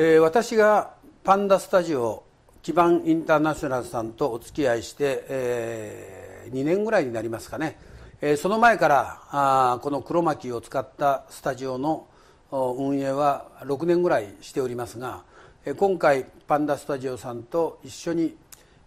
えー、私がパンダスタジオ基盤インターナショナルさんとお付き合いして、えー、2年ぐらいになりますかね、えー、その前からあこの黒巻を使ったスタジオの運営は6年ぐらいしておりますが、えー、今回パンダスタジオさんと一緒に、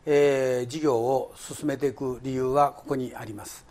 えー、事業を進めていく理由はここにあります、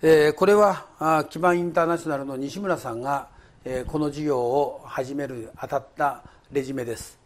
えー、これは基盤インターナショナルの西村さんが、えー、この事業を始めるにあたったレジュメです、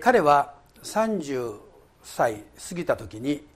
彼は30歳過ぎた時に、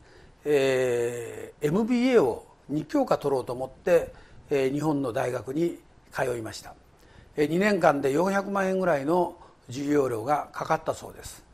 えー、MBA を2教科取ろうと思って、えー、日本の大学に通いました、えー、2年間で400万円ぐらいの授業料がかかったそうです、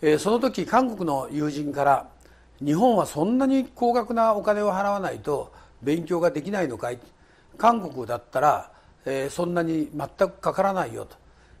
えー、その時韓国の友人から日本はそんなに高額なお金を払わないと勉強ができないのかい？韓国だったら、えー、そんなに全くかからないよと、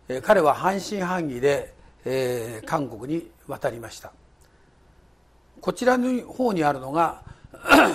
え、彼は半信半疑でえー、韓国に渡りました。こちらの方にあるのが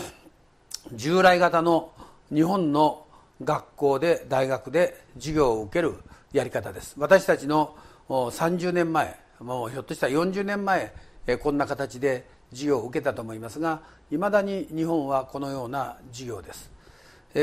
従来型の日本の学校で大学で授業を受けるやり方です。私たちの30年前もうひょっとしたら40年前こんな形で授業を受けたと思いますがいまだに日本はこのような授業です。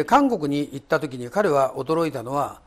韓国に行った時に彼は驚いたのは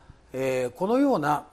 このような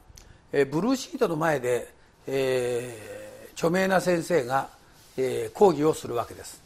ブルーシートの前でえー、著名な先生が、えー、講義をするわけです、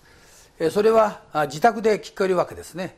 え、それは自宅で聞けるわけですね、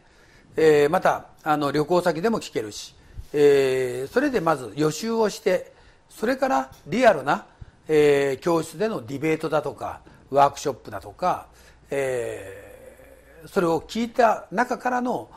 えー、またあの旅行先でも聞けるし、えー、それでまず予習をしてそれからリアルな、えー、教室でのディベートだとかワークショップだとか、えー、それを聞いた中からの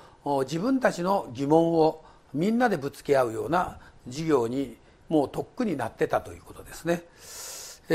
自分たちの疑問をみんなでぶつけ合うような授業にもうとっくになってたということですね。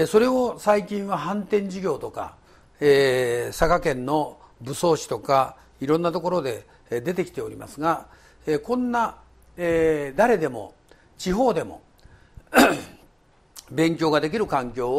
それを最近は反転事業とか、えー、佐賀県の武装市とかいろんなところで出てきておりますが、えー、こんな、えー、誰でも地方でも 勉強ができる環境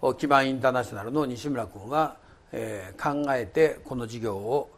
を基盤インターナショナルの西村君は、えー、考えてこの事業を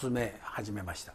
進め始めました、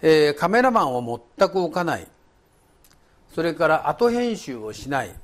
えー、カメラマンを全く置かない。それから後編集をしない。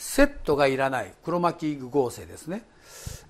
セットがいらない。黒巻合成ですね、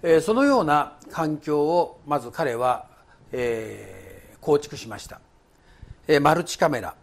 えー、そのような環境をまず彼は、えー、構築しました、えー、マルチカメラ、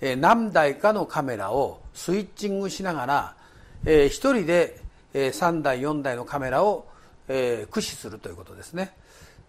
えー、何台かのカメラをスイッチングしながら、えー、1人で、えー、3台4台のカメラを、えー、駆使するということですね、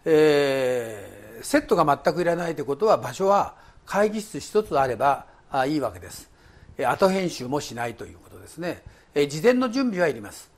えー、セットが全くいらないということは場所は会議室1つあればあいいわけです。後編集もしないということですね。事前の準備はいります。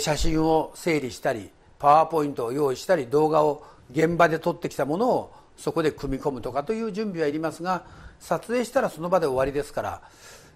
写真を整理したりパワーポイントを用意したり動画を現場で撮ってきたものをそこで組み込むとかという準備はいりますが撮影したらその場で終わりですから、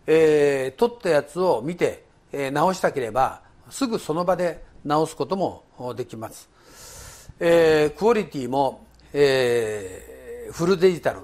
えー、撮ったやつを見て、えー、直したければすぐその場で直すこともできます、えー、クオリティも、えー、フルデジタル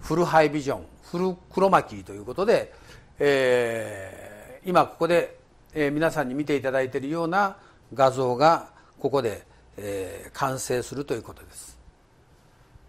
フルハイビジョンフルクロマキーということで、えー、今ここで、えー、皆さんに見ていただいているような画像がここで、えー、完成するということです、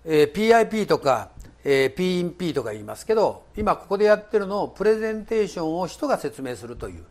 えー、PIP とか、えー、PNP とか言いますけど今ここでやってるのをプレゼンテーションを人が説明するという、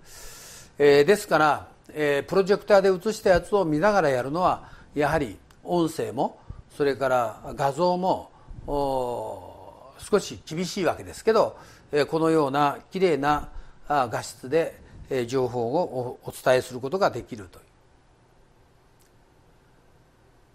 えー、ですから、えー、プロジェクターで映したやつを見ながらやるのはやはり音声もそれから画像も少し厳しいわけですけどこのようなきれいな画質で情報をお伝えすることができるという。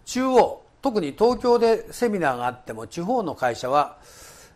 中央特に東京でセミナーがあっても地方の会社は、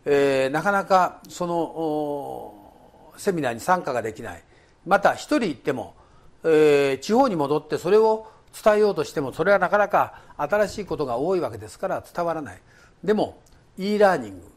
えー、なかなかそのセミナーに参加ができない。また一人行っても、えー、地方に戻ってそれを伝えようとしてもそれはなかなか新しいことが多いわけですから伝わらない。でも e ラーニング、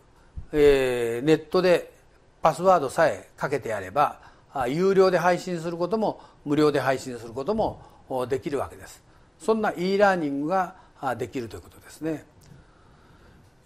えー、ネットでパスワードさえかけてやれば有料で配信することも無料で配信することもできるわけです。そんな e ラーニングができるということですね。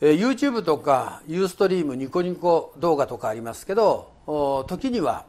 YouTube とかユーストリームニコニコ動画とかありますけど時には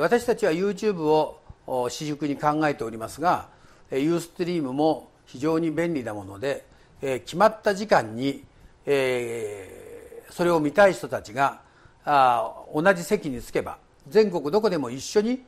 私たちは YouTube を私塾に考えておりますがユーストリームも非常に便利なもので決まった時間にそれを見たい人たちがあ同じ席につけば全国どこでも一緒に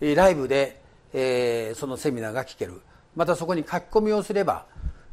ライブで、えー、そのセミナーが聞ける。またそこに書き込みをすれば、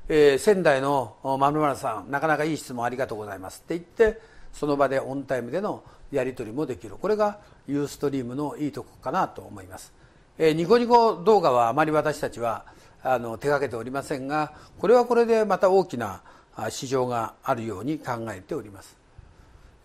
えー、仙台のまるまるさんなかなかいい質問ありがとうございます。って言ってその場でオンタイムでのやり取りもできる。これがユーストリームのいいとこかなと思います、えー、ニコニコ動画はあまり私たちはあの手がけておりませんがこれはこれでまた大きな市場があるように考えております、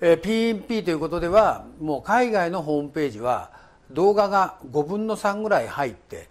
えー、PNP ということではもう海外のホームページは動画が5分の3ぐらい入って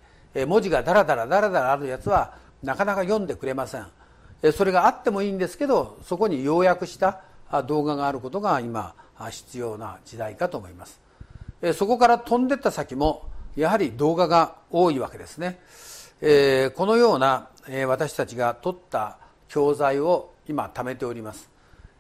文字がダラダラダラダラあるやつはなかなか読んでくれません。それがあってもいいんですけどそこに要約した動画があることが今必要な時代かと思います。そこから飛んでった先もやはり動画が多いわけですね。このような私たちが取った教材を今貯めております。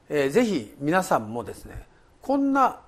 えぜひ皆さんもですねこんな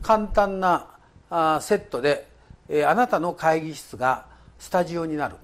簡単なあセットでえあなたの会議室がスタジオになる。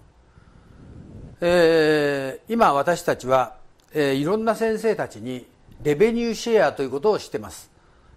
えー、今私たちは、えー、いろんな先生たちにレベニューシェアということをしてます。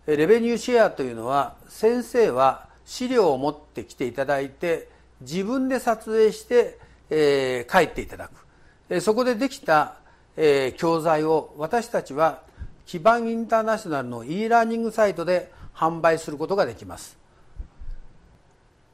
レベニューシェアというのは先生は資料を持ってきていただいて自分で撮影して、えー、帰っていただく。そこでできた、えー、教材を私たちは基盤インターナショナルの e ラーニングサイトで販売することができます。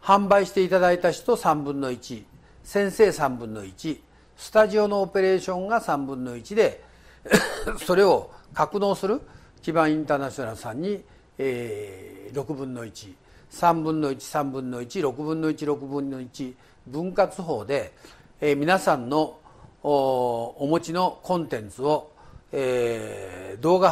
販売していただいた人3分の1先生3分の1スタジオのオペレーションが3分の1で それを格納する基盤インターナショナルさんに、えー、6分の13分の13分の16分の16分の1分割法で、えー、皆さんのおお持ちのコンテンツを、えー、動画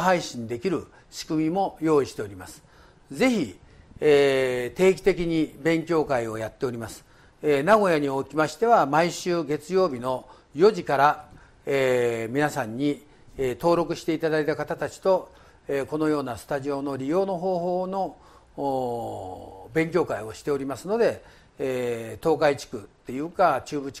配信できる仕組みも用意しております。ぜひ、えー、定期的に勉強会をやっております。え名古屋におきましては毎週月曜日の4時から、え皆さんに、え登録していただいた方たちと、えこのようなスタジオの利用の方法の勉強会をしておりますので、え東海地区っていうか中部地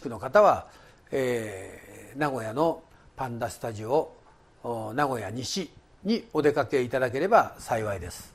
区の方は、え名古屋のパンダスタジオ名古屋西にお出かけいただければ幸いです。